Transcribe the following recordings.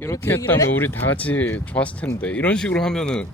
이렇게 했다면 해? 우리 다 같이 좋았을 텐데. 이런 식으로 하면은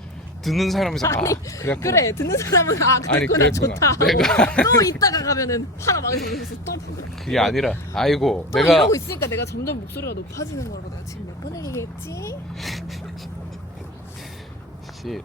듣는 사람에서 아 그랬구나. 그래 듣는 사람은 아 아니, 그랬구나 그랬구나. 좋다. 내가- 또 이따가 가면은 하나 망해서 또, 그게 아니라 아이고 또 내가 이러고 있으니까 내가 점점 목소리가 높아지는 거라고 내가 지금 몇 번을 얘기했지? 씨.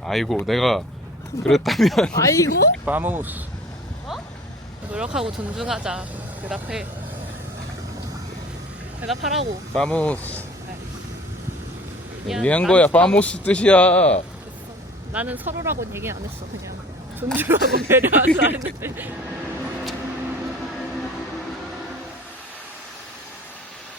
아이고 내가 그랬다면. 아이고? 파모스. 노력하고 존중하자. 대답해 대답하라고. 파모스. 미안, 미안 난 거야. 참- 파모스 뜻이야. 나는 서로라고 얘기 안 했어 그냥. 존중하고 배려하자 했는데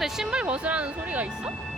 근데 신발 벗으라는 소리가 있어?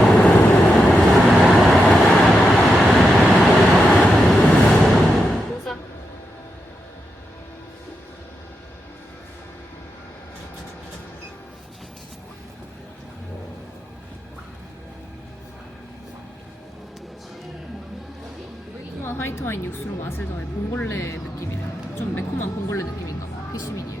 화이트 와인 육수로 맛을 더해 봉골레 느낌이래. 좀 매콤한 봉골레 느낌인가 봐. 피시민이에요.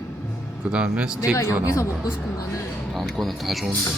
그 다음에 내가 여기서 먹고 싶은 거는 아무거나 다 좋은데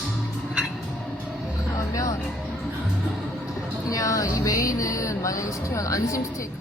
그러면 그냥 이 메인은 만약에 시키면 안심 스테이크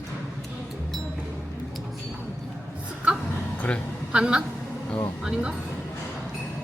쓸까? 그래 반만? 어 아닌가?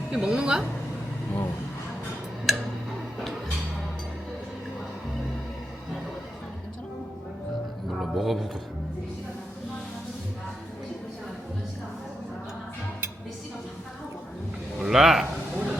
이거 먹는 거야? 어. 먹어보고 몰라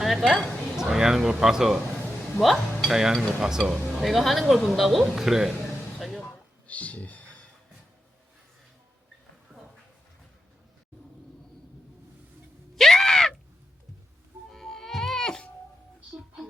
안 할 거야? 자기 하는 걸 봐서 뭐? 자기 하는 거 봐서 내가 하는 걸 본다고? 그래. 씨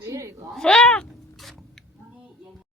왜 이래 이거?